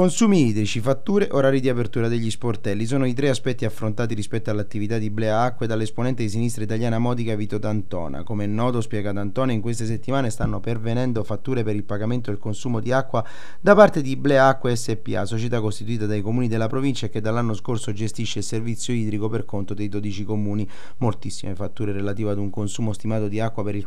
Consumi idrici, fatture, orari di apertura degli sportelli sono i tre aspetti affrontati rispetto all'attività di Blea Acque dall'esponente di sinistra italiana Modica Vito D'Antona. Come è noto, spiega D'Antona, in queste settimane stanno pervenendo fatture per il pagamento del consumo di acqua da parte di Blea Acque SPA, società costituita dai comuni della provincia e che dall'anno scorso gestisce il servizio idrico per conto dei 12 comuni. Moltissime fatture relative ad un consumo stimato di acqua per il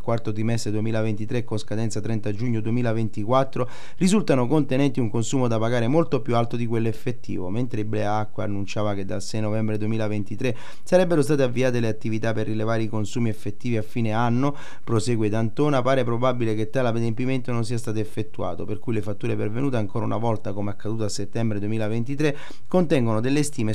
quarto trimestre 2023 con scadenza 30 giugno 2024 risultano contenenti un consumo da pagare molto più alto di quello effettivo, mentre Iblea Acqua annunciava che dal 6 novembre 2023 sarebbero state avviate le attività per rilevare i consumi effettivi a fine anno, prosegue D'Antona, pare probabile che tale adempimento non sia stato effettuato, per cui le fatture pervenute ancora una volta, come accaduto a settembre 2023, contengono delle stime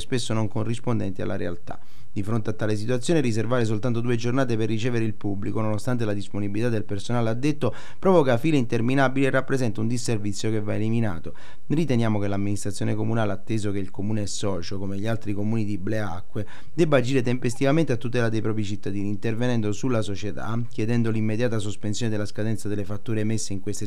spesso non corrispondenti alla realtà. Di fronte a tale situazione riservare soltanto due giornate per ricevere il pubblico, nonostante la disponibilità del personale addetto, provoca file interminabili e rappresenta un disservizio che va eliminato. Riteniamo che l'amministrazione comunale, atteso che il comune è socio, come gli altri comuni di Bleacque, debba agire tempestivamente a tutela dei propri cittadini, intervenendo sulla società, chiedendo l'immediata sospensione della scadenza delle fatture emesse in queste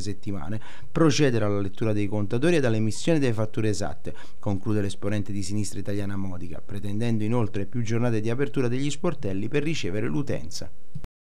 settimane, procedere alla lettura dei contatori ed all'emissione delle fatture esatte, conclude l'esponente di sinistra italiana Modica, pretendendo inoltre più giornate di apertura degli sportelli per ricevere l'utenza.